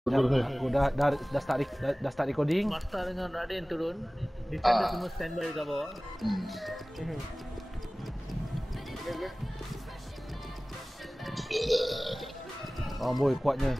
Aku dah dah dah start dah, dah start recording. Masta dengan Raden turun. Defender Ah. semua standby kat bawah. Hmm. Oh boy, kuatnya.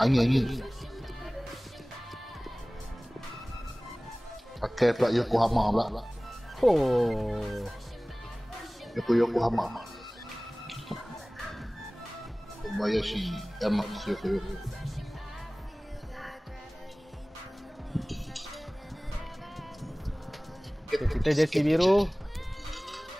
Angin angin. Pakai pula Yokohama pula. Oh. Yoko Yokohama. Kobayashi Kita jersey biru.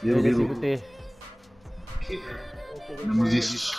Biru biru putih. Nemesis.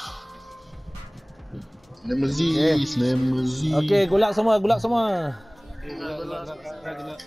Nemesis, Nemesis. Okay, gulak semua, gulak semua. Gulak, gulak, gulak.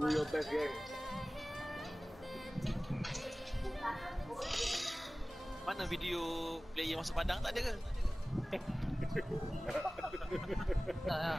Do your best, gang. mana video player masuk padang? Tak ada ke? Ah, ah.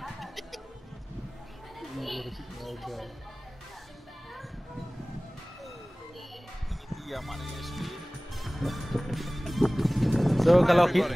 So kalau kita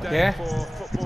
Okay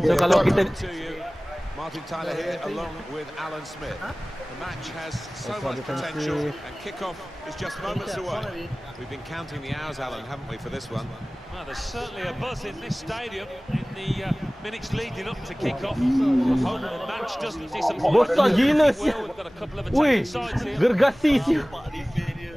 So kalau kita ya. Martin Tyler here along with Alan Smith. The match has so much potential and kick-off is just moments away. We've been counting the hours, Alan, haven't we, for this one? Well, there's certainly a buzz in this stadium in the uh, minutes leading up to kickoff. The I hope the match doesn't disappoint. Besar gila Well, siap. we've got a couple of attacking sides here. gergasi siap. Nampak defend dia.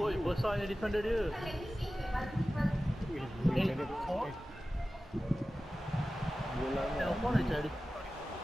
Oi, besarnya defender dia.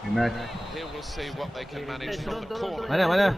Nice. Here we'll see what they can manage from the corner. Mana mana?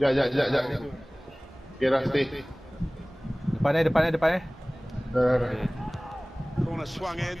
Jap, jap, jap, jap. Kira stay. Depan eh, depan eh, depan eh. Corner swung in.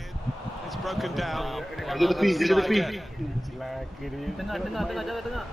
It's broken down. Jaga tepi, jaga tepi. Tengah, tengah, tengah, jaga tengah.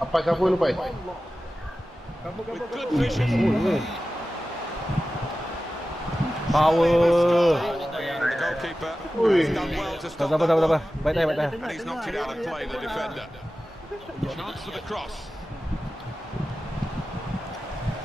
Apa siapa lupa? With good vision. Power. The goalkeeper Ui. has done well to stop apa, tak apa, tak apa. Baik dah, baik dah. And he's knocked it out of play, the defender. Chance for the cross.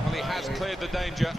Well, he has cleared the danger.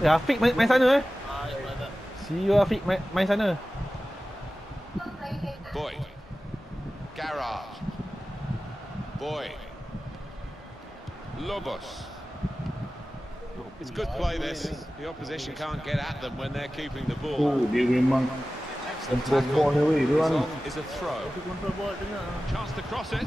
Ya, Afiq main, main sana eh. See you Afiq main, main sana. Boyd. Garage. Boyd. Lobos. It's good play this. The opposition can't get at them when they're keeping the ball. Oh, dia memang control ball dia weh, dia This orang. on is a throw. Control ball tengah. Chance to cross it.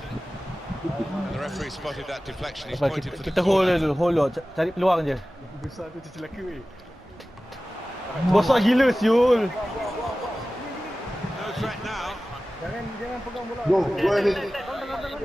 And the referee spotted that deflection. He's pointed kita, for the kita hold dulu, uh, hold dulu. Cari peluang je. Besar tu cuci laki weh. Besar gila siul. No threat now. Jangan jangan pegang bola. Go, go ahead.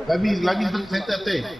Lagi, lagi center attack.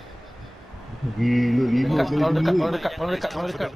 Gila, lima kali dua. Kalau dekat, kalau dekat, kalau dekat, kalau dekat.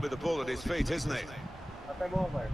Sampai bawah, Fire.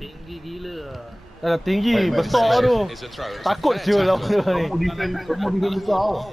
tinggi gila lah. Dah tinggi, besar tu. Takut je lawan benda ni. Kamu defend besar oh. tau.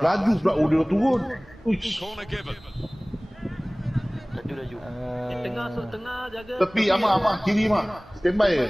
Laju pula, oh dia turun. Uish. Laju, laju. Eh, tengah, so tengah jaga. Tepi, Amak, Amak, kiri, Amar. Stand by je.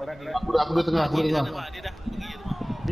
Aku dah tengah, aku dah tengah. Dia dah pergi.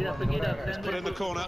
Get. It's put in the corner.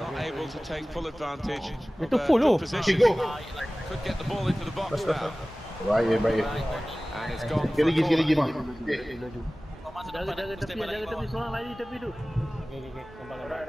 Not able to take full advantage. Of, uh, good position. Could get the ball into the box now. Right here, right here. And it's gone. Get it, get it, get it, get it. tepi. Seorang lari tepi tu. Okay, okay, okay. Kembali. Right,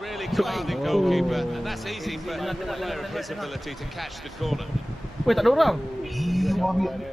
Really commanding goalkeeper, and that's easy for a player of his ability to catch the corner. Weh, tak ada orang.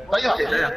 Tayar, tayar.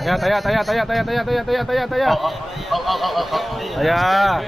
Ya, tayar, tayar, tayar, tayar, tayar, tayar, tayar, tayar, tayar. Out, out, out. Tayar.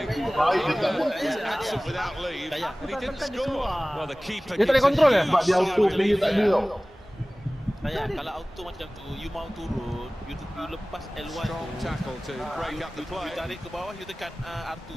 Dia tak boleh control ya? Sebab dia auto player tak ada tau. Sayang, kalau auto macam tu, you mau turun, you, you lepas L1 tu. Strong tackle to break up the You, play. you tarik ke bawah, you tekan uh, R2.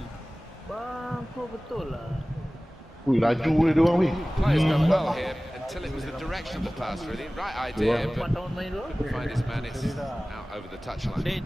Bangku betul lah. Ui, laju dia orang weh. Well here until it was the direction of the pass, really. Right idea, yeah. but find his man It's out over the touchline.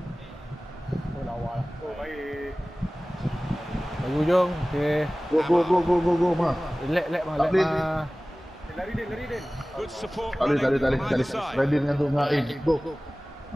Bagi ujung, okay. Go, go, go, go, go, go, ma. Let, let, ma, let, ma. Lari, Din, lari, Din. Good support. Tali, tali, tali, tali. Ready dengan tu, ma. Eh, go, go.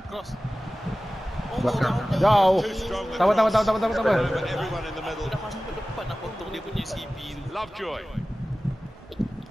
Cross. Belakang. Jauh. Tambah, tambah, tambah, tambah, tambah. Dah masuk depan nak potong dia punya CP. Lovejoy.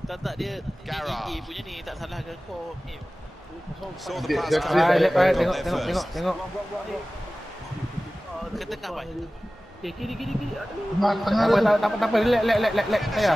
Tak tak dia Garage. AA punya ni tak salahkan kau. Eh, Saw the pass Ah, on ah, their tengok, tengok, first. tengok, tengok. ke tengah pak. Eh, kiri, kiri, kiri. Aduh. Tengah tengah Tak apa, tak apa, tak apa. Lek, lek, lek, lek, lek. Saya.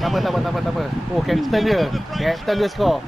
Tak apa, tak apa, tak apa, tak apa. Oh, captain dia. Captain dia score.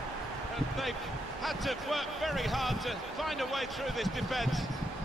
Had to work very hard to find a way through this defence.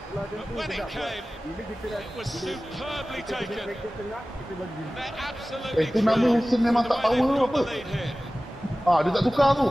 But when it came, it was superbly taken. They're absolutely Eh, tu nama thrilled memang the tak way tahu they've got apa. the lead here. Ah, dia tak tukar tu.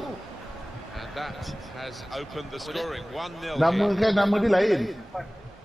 And that has opened the scoring. 1-0 Nama here. kan nama dia lain.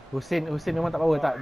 Hussein, Hussein memang tak power tak.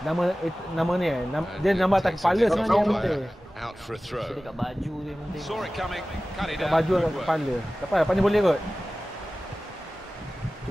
Nama eh, nama ni eh. Nama, dia nama atas kepala sebenarnya yang penting. Out for a Dia throw. dekat baju tu yang penting. Saw it coming, cut it Kat out. baju atas kepala. Tak apa, pandai boleh kot.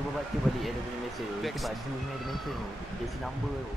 Cuba baca balik ada punya mesej. Itu Next. baju ni dia mention tu. Jersey number tu.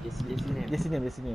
Jersey, jersey name. Dia sini, dia sini.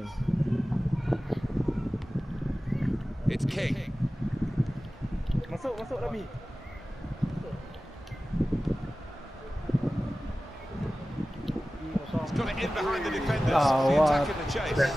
It's King. Masuk, masuk Rami. He's got it in behind the defenders. Ah, the what? attack and the chase.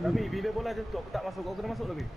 Rami, bila bola jatuh aku tak masuk, kau kena masuk Rami.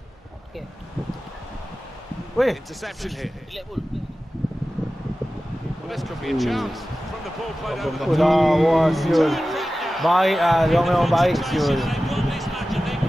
Weh, Interception here. Well, this could be a chance from the ball played over the oh, top. lawa siul. Baik ah, dia orang memang baik siul. They won this match, I think.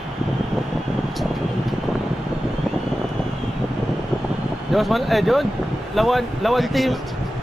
Dia orang semalam, eh orang lawan lawan tim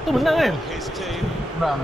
tu menang kan? Menang.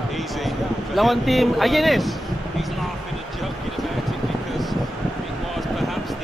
Lawan tim Ayen kan?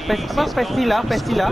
Pes- apa, Pestila, Pestila?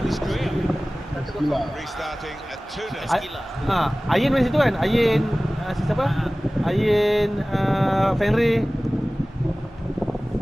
Gila. Restarting at 2 A- ah, Ayen main situ kan? Ayen ah, si siapa? Ayen uh, Fenry.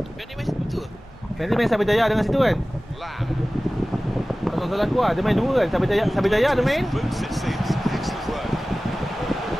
Kau ni macam tu. Fenry main Sabah Jaya dengan situ kan? Tahu salah aku lah. Dia main dua kan? Sabah Jaya, Sabah Jaya dia main. Work.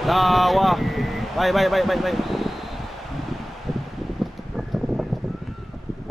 Lawa. Baik, baik, baik, baik, baik.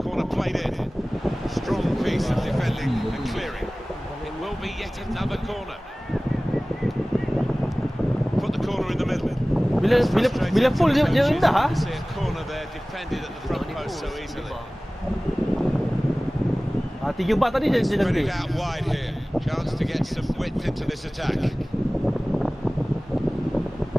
Corner played in. Strong piece of defending and clearing. It will be yet another corner. Put the corner in the middle. Bila bila bila full dia, dia rendah ah. See a corner there defended at the front post so easily. Ah, tiga bar tadi dia, dia lebih. out wide here. Chance to get some width into this attack.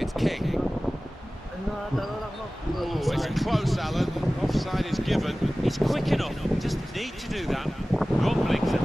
It's King. Tengah tak ada orang kau. Oh, it's close, Alan. Offside is given. He's quick enough. Just need to do that. Rumblings of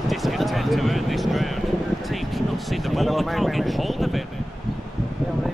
discontent around this ground. The team cannot see the ball. They can't get hold of it.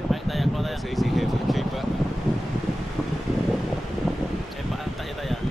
Baik tayang keluar It's tayang. easy here for the keeper. Eh, Pak tak payah tayang.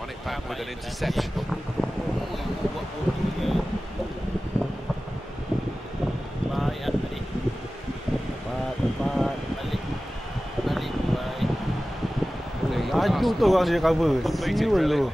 On it back with an interception. Buat bodoh je. Baik ah, balik. Empat, empat. Balik. Balik. Baik. Laju tu orang dia cover. Completed, Siul really.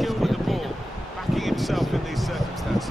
He's got skill with the ball, backing himself in these circumstances.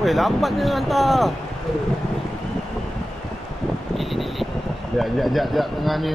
Weh, lambatnya hantar. Delete, delete. Ya, ya, ya, ya tengah ni.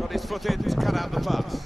Got his foot in to cut out the pass.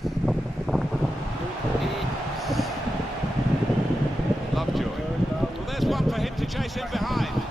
Lovejoy. Well, there's one for him to chase in behind.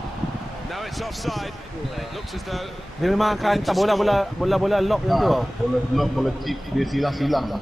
Dia memang akan hantar bola-bola bola-bola lock macam tu tau. Ah, bola lock, bola chip, dia silang-silang lah.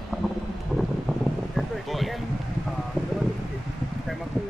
Boyd. Ah, dia masuk sikit. Time aku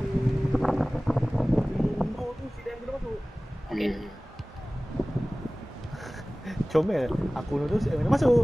tunggu tu si Dan kena masuk. Okay. Comel. Aku tu saya mana masuk.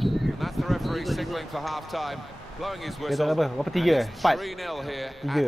And that's the referee signalling for half time, blowing his Dia whistle. tak apa. Berapa tiga eh? Empat. 3-0 here Tiga.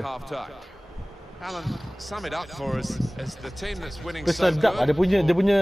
Alan, sum it up for us as the team that's winning Dia so sedap lah. Dia good. punya dia punya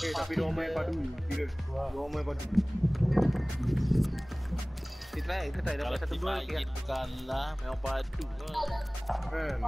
Eh tapi dia orang main padu. Dia main padu. Kita try, kita try Kalau dapat satu gol okey. Ayin kalah Memang padu Kan.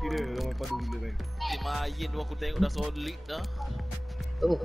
Kira dia orang main padu gila main. Tim Ayin tu aku tengok dah solid dah Oh.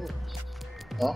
Ha?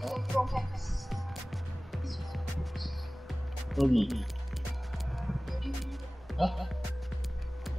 Ha?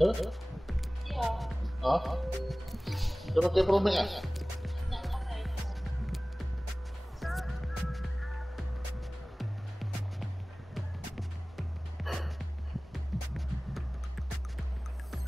Ha? Ha? Dia pakai Pro Max ah?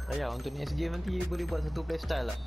Saya untuk next game nanti boleh buat satu playstyle lah.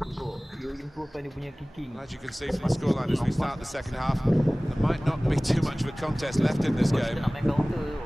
Untuk you improve dia punya kicking. As you can see from the scoreline as we start the second half, there might not be too much of a contest left in this game. kita nak main counter tu.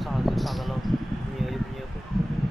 Susah susah kalau punya dia punya apa.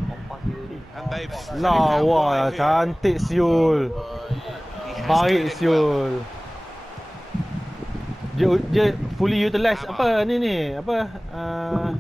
Kompas dia ni. And they've Lawa, cantik siul. Baik siul. Dia dia fully utilize apa ni ni? Apa uh,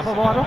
Apa bawah tu?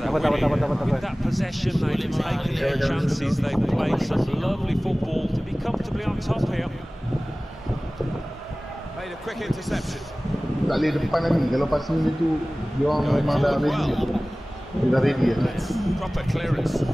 Apa, tak apa, tak apa, tak apa, tak apa. With that possession, they've taken their chances. They've played some lovely football to be comfortably on top here. Made a quick interception. Tak boleh depan lagi. Kalau passing dia tu, dia orang memang dah ready. Dia dah ready lah. Proper clearance.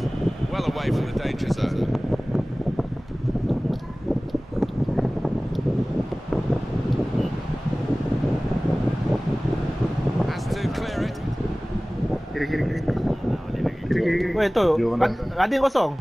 Well away from the danger zone. Weh tu, Dia Radin kosong.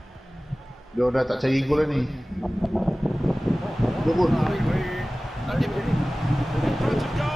Dia dah tak cari gol ni. Dua gol. In front of goal.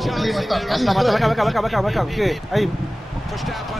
Still a chance. Sekali in mantap. there. Sekali Belakang, belakang, belakang, belakang, belakang, belakang. Okey, Aim. Pushed out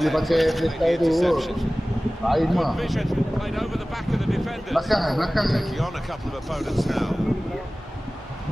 the Apa tak boleh opposition pakai there to make the freestyle tu. interception. Good vision, played over the back of the defenders. Belakang belakang. Taking on a couple of opponents now.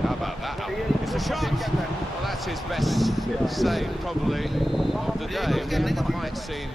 How about that? It's a shot. Well, that's his best save probably of the day. We haven't quite seen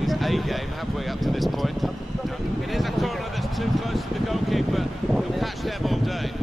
his A game, have we, up to this point? It is a corner that's too close to the goalkeeper. He'll catch them all day.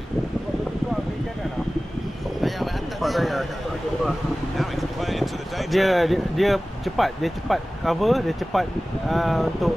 Dia, dia dia cepat, dia cepat cover, dia cepat uh, untuk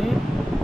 ni.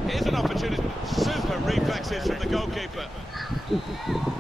Here's an opportunity. Super reflexes from the goalkeeper.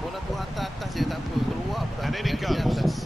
Bola tu hantar atas je tak apa Keluar pun tak And in it goes. atas.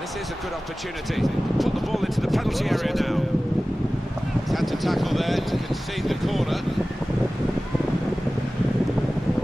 This is a good opportunity. Put the ball into the penalty area now. He's had to tackle there to concede the corner.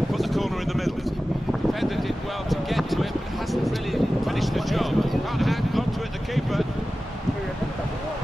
Put the corner in the middle. Defender did well to get to it, but hasn't really finished the job. Can't hang onto it, the keeper.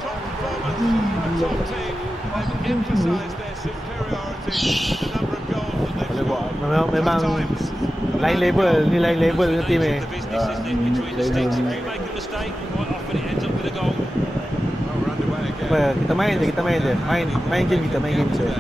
Top performance from a top team. They've emphasised their superiority with the number of goals that they've scored. Memang memang lain level, ni lain level punya team ni. Kita main je, kita main je. Main main game kita, main game kita.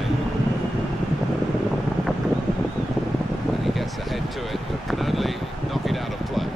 And he gets ahead to it, but can only knock it out of play.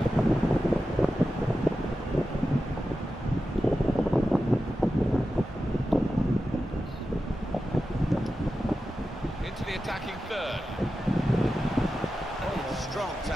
Into the attacking third. Strong tackle.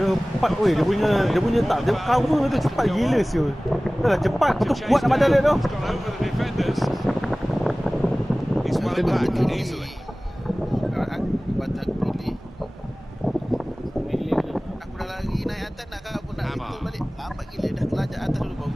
Cepat oi, dia punya dia punya tak dia cover tu cepat gila siul. Dah lah, cepat betul kuat nak badan dia tu. He's gone over the defenders. He's won it back easily. Aku batal pilih Aku dah lari naik atas nak kabur nak Amar. return balik Lambat gila dah terlajak atas dulu baru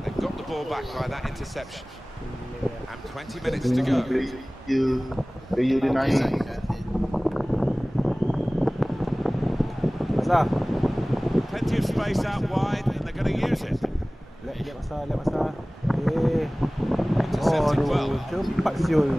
They've got the ball back by that interception. And 20 minutes to go. Dia, dia dia naik. Plenty of space out wide, and they're going to use it. masa, lihat masa. Eh. Intercepted well. Aduh, cepat siul.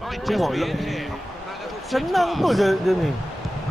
Might just Tengok be in here from that little chip Senang tu je dia ni.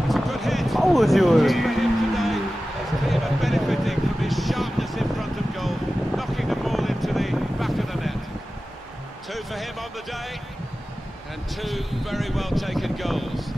It's a good hit. Power siul. For him today, is clearly benefiting from his sharpness in front of goal, knocking the ball into the back of the net. Two for him on the day, and two very well taken goals.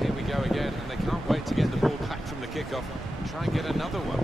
Here we go again, and they can't wait to get the ball back from the kickoff. Try and get another one.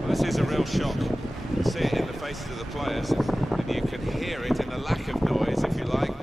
Well, this is a real shock. You can see it in the faces of the players, and you can hear it in the lack of noise, if you like,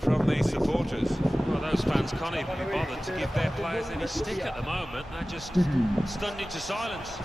from the supporters. Well, those fans can't even be bothered to give their players any stick at the moment. They're just stunned into silence.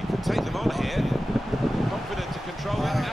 You can take them on here. Confident to control it.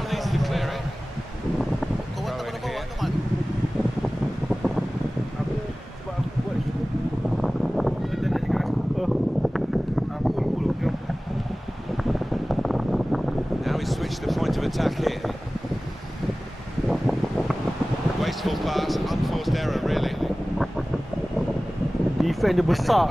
Defend dia besar.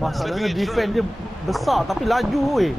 Masalahnya defend dia besar tapi laju weh.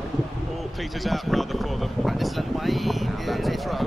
All peters out rather for them. Dia selalu main Dia natural.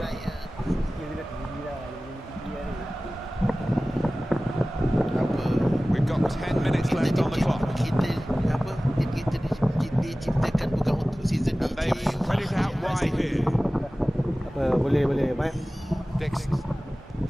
Apa We've got 10 minutes kita left on the kita- clock. Kita Apa Kita kita di- diciptakan bukan untuk season And ni they've spread it out wide here. Apa boleh boleh. Baik. Dixon,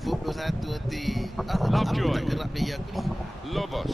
Football satu nanti ah, Lovejoy. Aku tak gerak player aku ni Lobos,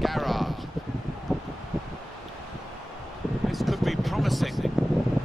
Garage. This could be promising.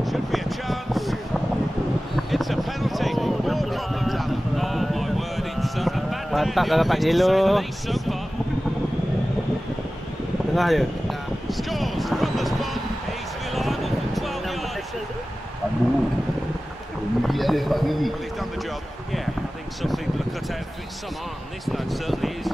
Should be a chance. It's a penalty. More problems, Alan. Oh my word, it's uh, a bad Mantap day dah dapat to say the yellow. least so far. Tengah je. Nah Scores from the spot. He's reliable from 12 yards. Aduh. Gigi ada Pak Gigi. Well, he's done the job. Yeah, I think some people are cut out for it, some aren't, and this lad certainly is.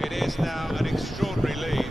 It is now an extraordinary lead,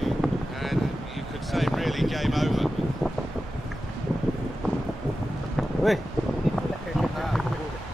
and you could say really game over. Weh,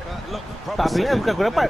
But look, Tak, promising. sebenarnya bukan aku dapat.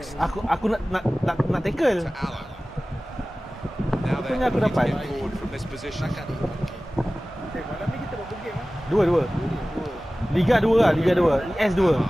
Dixon aku aku nak nak nak, nak tackle. Rupanya aku dapat. Eh malam ni kita buat game ah. Dua dua. Liga dua lah, Liga dua. ES dua.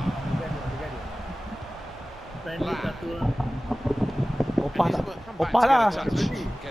Opah tak? Opah lah.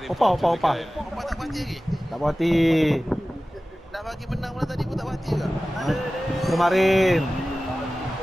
Opah, opah, opah. Apa tak parti lagi Tak hati. Nak bagi menang malam tadi pun tak parti juga Kemarin.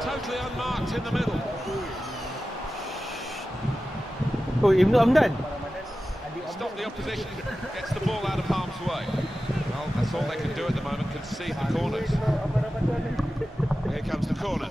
Totally unmarked in the middle. Oh, Ibnu done. Stop the opposition. Gets the ball out of harm's way. Well, that's all they can do at the moment, concede the corners. Here comes the corner.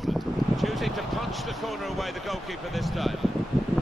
Choosing to punch the corner away, the goalkeeper this time.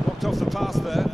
Walked off the pass there.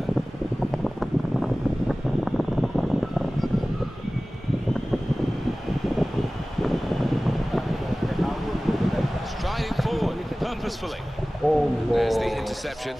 Striding forward, purposefully. There's the interception.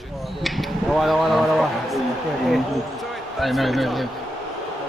Lawa lawa lawa lawa. Okey okey. So it, Naik, naik, naik, naik.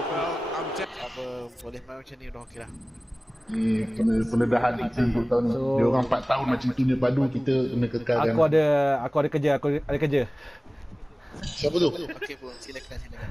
well, I'm de- Apa boleh main macam ni dah okey lah Ni pene- pendedahan kita untuk tahun ni. So- Dia orang 4 tahun macam tu dia padu kita kena kekalkan. Aku ada aku ada kerja, aku ada kerja. Siapa tu? Okey pun silakan silakan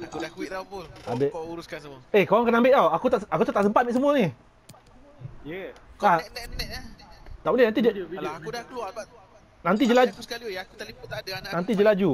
Aku dah quit dah pun Ambil. Kau uruskan semua Eh, korang kena ambil tau. Aku tak aku tak, tak sempat ambil semua ni. Ya. Kau Ah. net net net eh Tak boleh nanti je Alah aku dah keluar sebab nanti je laju. Aku sekali weh aku telefon tak ada anak Nanti je laju.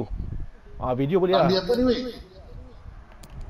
Ah, video boleh lah. Ambil apa ni weh?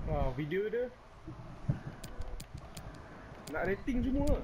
Wah, video dia. Nak rating semua.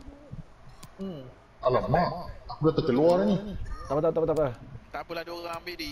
Alamak. Aku dah terkeluar ni. Tak apa tak apa tak apa. tak apa. Tak apalah dia orang ambil di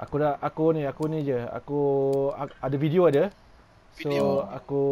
Aku dah aku ni aku ni je. Aku, aku ada video ada. So Video. aku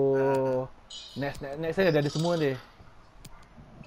next next next saya dah ada semua dia.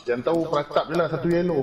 Yang tahu peratap je lah satu yellow.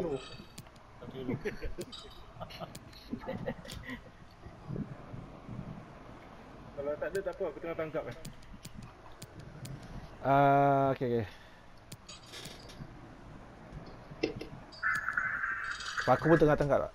Kalau tak ada tak apa aku tengah tangkap eh. Ah, okey okey. Aku pun tengah tangkap tak?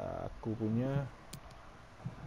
Ah, Aku punya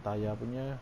Tayar punya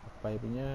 Apai punya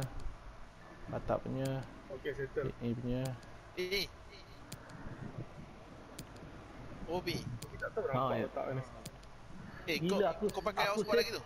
Batak punya Okey settle. Ini punya Eh Obi Tak tahu Ha, nampak ya. otak ni. Eh kau Gila, aku- kau pakai aku hotspot lagi tu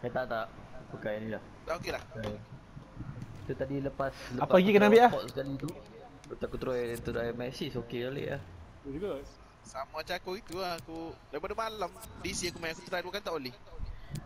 Eh tak tak. Pakai ni lah. Dah okey lah Eh, Itu tadi lepas Apa lagi kena ambil, ah? ah? Sekali tu. Lepas aku try tu dah MSC okey balik lah. Tu juga. Sama macam aku itu lah Aku Daripada malam DC aku main Aku try dua kali tak boleh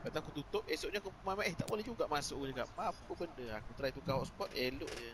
Kata aku tutup Esoknya aku main Eh tak boleh juga masuk Aku cakap Apa benda Aku try tukar hotspot Elok je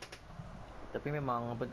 Tapi memang apa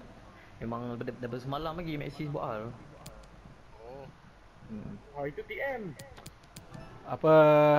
memang daripada, daripada semalam lagi MSC buat hal. Oh Hmm. Oh, itu TM. Apa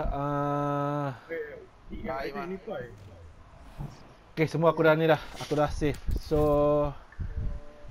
uh, Eh. Okay semua aku dah ni dah Aku dah save So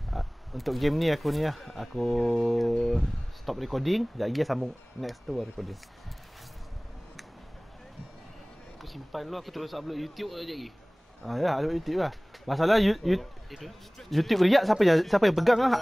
uh, Untuk game ni aku ni lah Aku Stop recording Sekejap lagi sambung Next tu recording Aku simpan dulu aku terus upload YouTube je lagi. Ah ya, ada YouTube lah. Masalah you, you, Itu YouTube riak siapa yang siapa yang pegang lah.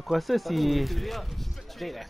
Aku rasa si lah.